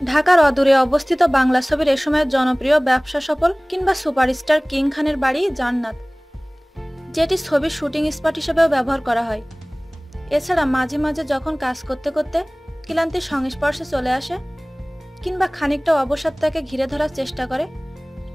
ঢাকার অদূরে অবস্থিত বাংলা ছবির এ সময়ের জনপ্রিয় ব্যবসা সফল কিংবা সুপারস্টার কিং খানের বাড়ি জান্নাত, যেটি ছবির শুটিং স্পট হিসেবেও ব্যবহার করা হয়। এছাড়া মাঝে মাঝে যখন কাজ করতে করতে ক্লান্তির সংস্পর্শে চলে আসে কিংবা খানিকটা অবসাদ তাকে ঘিরে ধরার চেষ্টা করে,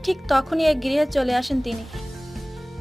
ঠিক তখনই এই গৃহে চলে আসেন তিনি।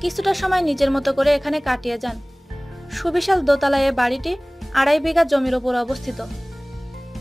কিছুটা সময় নিজের মতো করে এখানে কাটিয়ে যান। সুবিশাল দোতলায় এ বাড়িটি আড়াই বিঘা জমির ওপর অবস্থিত।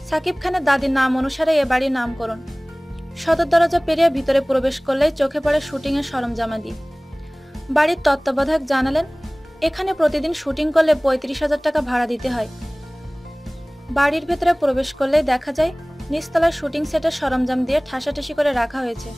সাকিব খানের দাদির নাম অনুসারে এ বাড়ির নামকরণ। সদর দরজা পেরিয়ে ভিতরে প্রবেশ করলেই চোখে পড়ে শুটিংয়ের সরঞ্জামাদি। বাড়ির তত্ত্বাবধায়ক জানালেন, এখানে প্রতিদিন শুটিং করলে পঁয়ত্রিশ হাজার টাকা ভাড়া দিতে হয়। বাড়ির ভেতরে প্রবেশ করলেই দেখা যায়, নিচতলায় শুটিং সেটের সরঞ্জাম দিয়ে ঠাসাঠাসি করে রাখা হয়েছে।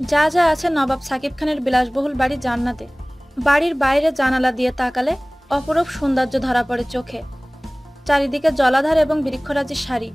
যা যা আছে নবাব সাকিব খানের বিলাসবহুল বাড়ি জান্নাতে। বাড়ির বাইরে জানালা দিয়ে তাকালে অপরূপ সৌন্দর্য ধরা পড়ে চোখে। চারিদিকে জলাধার এবং বৃক্ষরাজির সারি।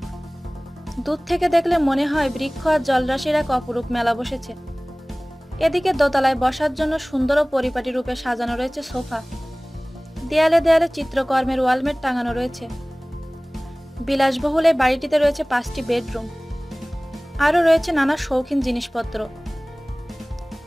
দূর থেকে দেখলে মনে হয় বৃক্ষ আর জলরাশির এক অপরূপ মেলা বসেছে। এদিকে দোতলায় বসার জন্য সুন্দর ও পরিপাটি রূপে সাজানো রয়েছে সোফা। দেয়ালে দেয়ালে চিত্রকর্মের ওয়ালমেট টাঙানো রয়েছে। বিলাসবহুল এই বাড়িটিতে রয়েছে পাঁচটি বেডরুম। আরও রয়েছে নানা শৌখিন জিনিসপত্র।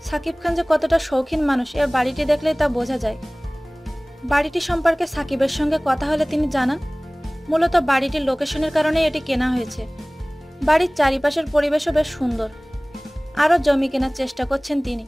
সাকিব খান যে কতটা শৌখিন মানুষ, এর বাড়িটি দেখলেই তা বোঝা যায়। বাড়িটি সম্পর্কে সাকিবের সঙ্গে কথা হলে তিনি জানান, মূলত বাড়িটির লোকেশনের কারণে এটি কেনা হয়েছে। বাড়ির চারিপাশের পরিবেশও বেশ সুন্দর। আরও জমি কেনার চেষ্টা করছেন তিনি।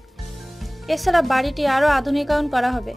এছাড়া বাড়িটি আরও আধুনিকায়ন করা হবে।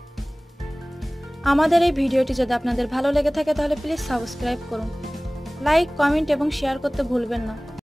আমাদের এই ভিডিওটি যদি আপনাদের ভালো লেগে থাকে তাহলে প্লিজ সাবস্ক্রাইব করুন। লাইক, কমেন্ট এবং শেয়ার করতে ভুলবেন না।